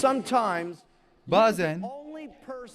sometimes Bazen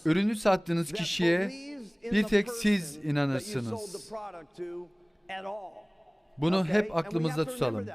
ürünü sattığınız kişiye bir tek siz inanırsınız. Bunu hep aklımızda tutalım.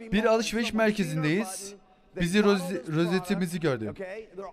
Bir alışveriş merkezindeyiz. Bizi this rozetimizi gördü.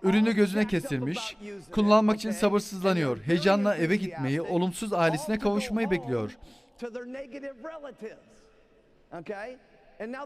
Ürünü gözüne kestirmiş, kullanmak için sabırsızlanıyor, heyecanla eve gitmeyi, olumsuz ailesine kavuşmayı bekliyor.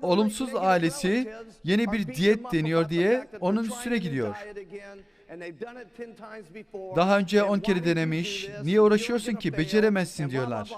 Olumsuz ailesi yeni bir diyet deniyor diye onun üstüne gidiyor. diet again, and they've done it 10 times before, Daha önce and 10 why kere denemiş, niye uğraşıyorsun ki, beceremezsin diyorlar.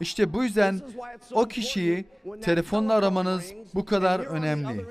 İşte bu yüzden o kişiyi telefonla aramanız bu kadar önemli.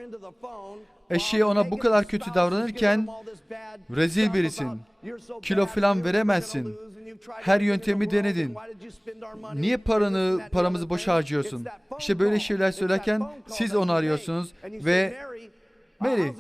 Eşi ona bu kadar kötü davranırken rezil birisin. Kilo falan veremezsin. Her yöntemi denedin. Niye paranı paramızı thing? harcıyorsun? İşte böyle şeyler söylerken siz onu arıyorsunuz ve "Mary,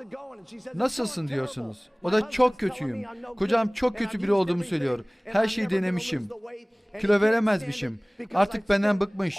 Nasılsın diyorsunuz. O da çok kötüyüm. Kocam çok kötü biri olduğumu söylüyor. Her şeyi denemişim. Kilo veremezmişim. Artık benden bıkmış.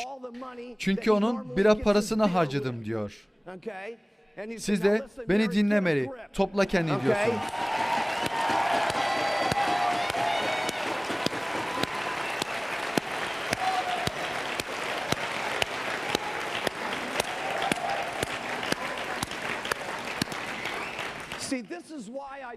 Çünkü onun bira parasını harcadım diyor. Siz said, "Now de beni dinle Mary. grip." Topla kendini Okay?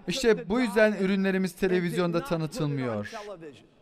İşte bu yüzden ürünlerimiz televizyonda tanıtılmıyor. television.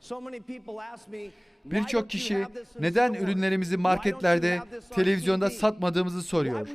So many people ask me, "Why Birçok kişi neden ürünlerimizi marketlerde, televizyonda satmadığımızı soruyor.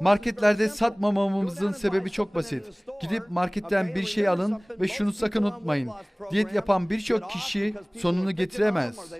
Marketlerde satmamamızın sebebi çok basit. Gidip marketten bir şey alın ve şunu sakın unutmayın. Diyet yapan birçok kişi sonunu getiremez.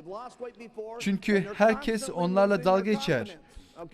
Çünkü herkes onlarla dalga geçer.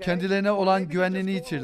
Kendilerine olan güvenliğini the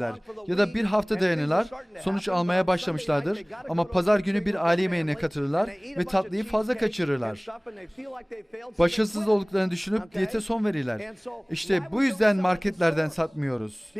Ya da bir hafta dayanırlar, sonuç almaya başlamışlardır ama pazar günü bir aile yemeğine katılırlar ve tatlıyı fazla kaçırırlar. Başarısız olduklarını düşünüp diyete son verirler. İşte bu yüzden marketlerden satmıyoruz.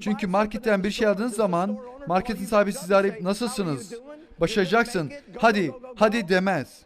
Çünkü marketten bir şey aldığınız zaman marketin sahibi sizi arayıp say, "How are you nasılsınız? Başaracaksın. Hadi, hadi go?" demez.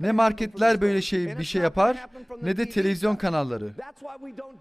Ne marketler böyle şey bir şey yapar ne de televizyon kanalları.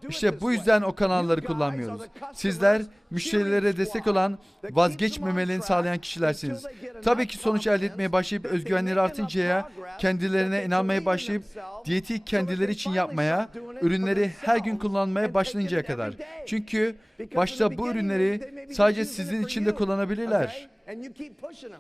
İşte bu yüzden o kanalları kullanmıyoruz. Sizler müşterilere destek olan vazgeçmemelerini sağlayan kişilersiniz. Tabii ki sonuç elde etmeye başlayıp özgüvenleri artıncaya kendilerine inanmaya başlayıp diyeti kendileri için yapmaya, ürünleri her gün kullanmaya başlayıncaya kadar. Çünkü başta bu ürünleri sadece sizin için de kullanabilirler.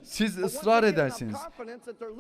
Siz ısrar edersiniz.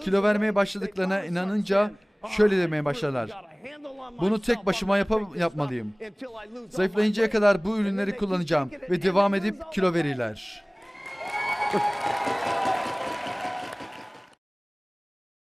Kilo vermeye başladıklarına inanınca "Oh, şöyle demeye başlarlar. Bunu tek başıma this yapmalıyım. Zayıflayıncaya weight." kadar bu ürünleri kullanacağım ve devam edip kilo verirler.